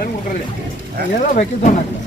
கடன் கொடுக்குறது ஏதோ வைக்க சொன்னாங்க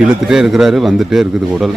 இழுத்துட்டே இருக்கிறாரு வந்துட்டே இருக்குது உடல்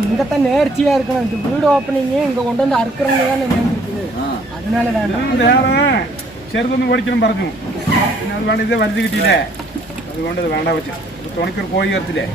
இங்கத்தான் நேர்ச்சியா இருக்கணும். இந்த வீடு ஓப்பனிங்க இங்க கொண்டு வந்து அறுக்கிறவங்க தான் அதனால வேண்டாம். ചെറുതൊന്ന് മേടിക്കണം പറഞ്ഞു പിന്നെ അത് വേണ്ട ഇതേ വലുത് കിട്ടിയില്ലേ അതുകൊണ്ട് ഇത് വേണ്ട വെച്ച് ഒരു തുണിക്കൊരു കോഴി ചേർത്തില്ലേ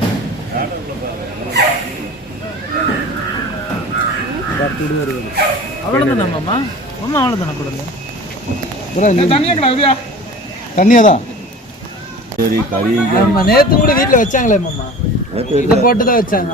அவ்வளோதானே மாமா மாமா அவ்வளோதானே கொடுங்க தண்ணியாக்கடா இதுயா தண்ணியாதான் சரி கறி ஆமா நேத்து கூட வீட்ல வச்சாங்களே மாமா இதை போட்டு தான் வச்சாங்க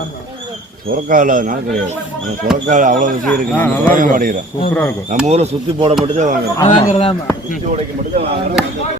ஆமா சுரக்காவில் அதனால கிடையாது. நம்ம சுரக்காவில் அவ்வளோ விஷயம் இருக்கு நம்ம சொல்ல மாட்டேங்கிறோம். சூப்பராக இருக்கும். நம்ம ஊரில் சுற்றி போட மட்டும் தான் வாங்குறோம். வாங்குறதாமா சுற்றி உடைக்க மட்டும் தான் வாங்குறோம்.